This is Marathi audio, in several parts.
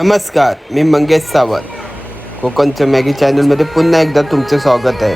नमस्कार मी मंगेश सावंत. कोकणच्या मॅगी चॅनलमध्ये पुन्हा एकदा तुमचे स्वागत आहे.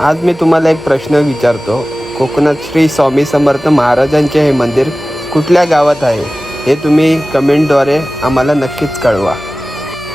आज मी तुम्हाला एक प्रश्न विचारतो. कोकणात श्री स्वामी समर्थ महाराजांचे हे मंदिर कुठल्या गावात आहे? हे तुम्ही कमेंटद्वारे आम्हाला नक्कीच कळवा.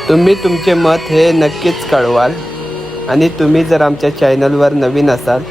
तुम्ही तुमचे मत हे नक्कीच कळवाल. आणि तुम्ही जर आमच्या चॅनलवर नवीन असाल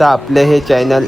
तर आपले हे चॅनल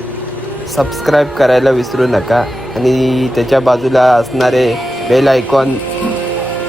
सबस्क्राईब करायला विसरू नका. आणि त्याच्या बाजूला असणारे बेल आयकॉन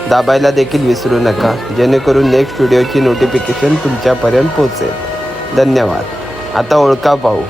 दाबायला देखील विसरू नका. जेणेकरून नेक्स्ट व्हिडिओची नोटिफिकेशन तुमच्यापर्यंत पोहोचेल. धन्यवाद. आता ओळखा पाहू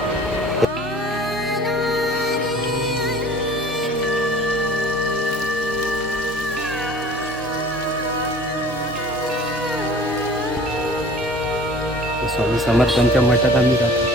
स्वामी समर्थांच्या मठात आम्ही जातो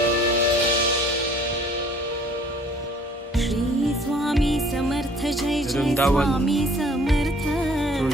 श्री स्वामी समर्थ जय जय. स्वामी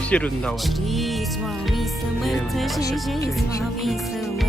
समर्थ तुळशी वृंदावन श्री स्वामी समर्थ जय जय स्वामी समर्थ